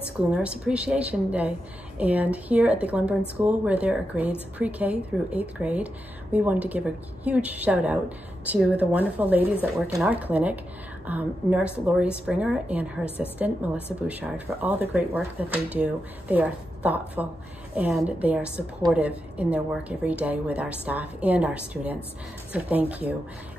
it's School Nurse Appreciation Day. And here at the Glenburn School, where there are grades pre-K through eighth grade, we wanted to give a huge shout out to the wonderful ladies that work in our clinic, um, Nurse Lori Springer and her assistant, Melissa Bouchard, for all the great work that they do. They are thoughtful and they are supportive in their work every day with our staff and our students. So thank you.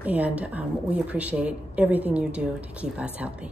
And um, we appreciate everything you do to keep us healthy.